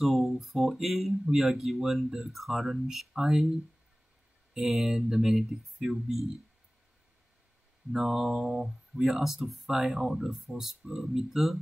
So for A, we are given the current I and the magnetic field B. Now we are asked to find out the force per meter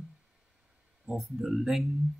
of the length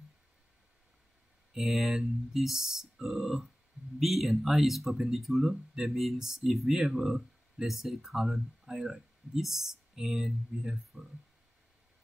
and this uh, B and I is perpendicular that means if we have a let's say current I like this and we have a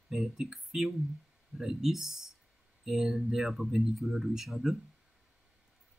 magnetic field like this and they are perpendicular to each other.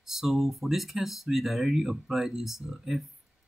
So for this case we directly apply this uh, F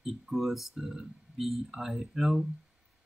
equals the BIL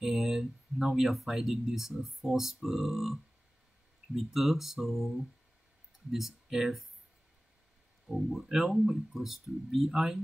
and now we are finding this uh, force per meter. So this F over L equals to BI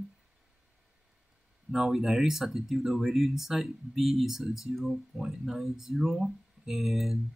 now we directly substitute the value inside. B is a 0 0.90 and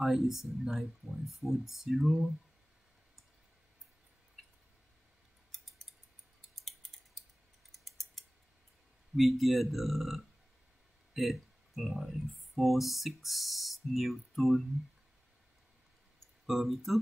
I is 9.40 we get uh, 8.46 Newton per meter.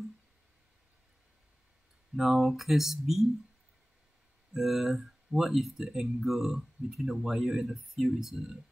Now case B, uh, what if the angle between the wire and the field is uh,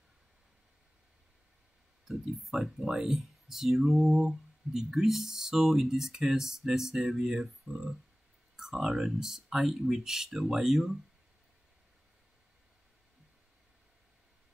35.0 degrees? So in this case, let's say we have uh, currents I which the wire.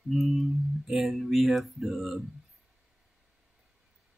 Mm, and we have the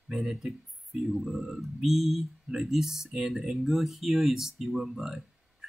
magnetic field uh, B like this. And the angle here is given by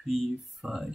3 5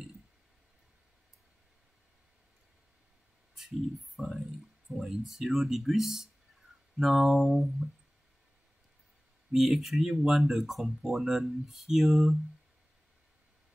35.0 degrees. Now we actually want the component here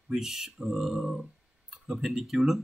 which uh perpendicular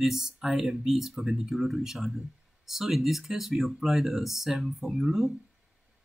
this I and B is perpendicular to each other. So in this case, we apply the same formula.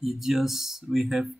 It just, we have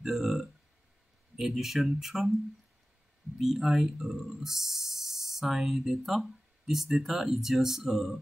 the addition term bi uh, sine theta. This theta is just uh,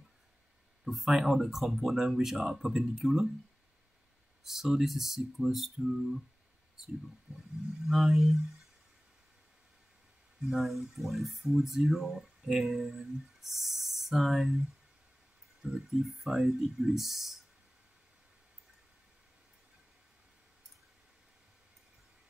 to find out the component which are perpendicular. So this is equals to 0 0.9 9.40 and sine 35 degrees.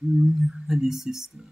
Mm, this is the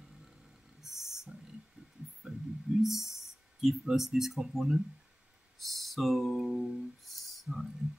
sine 35 degrees give us this component so sine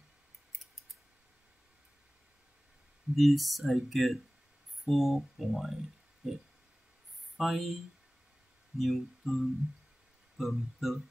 this I get 4.85 Newton per meter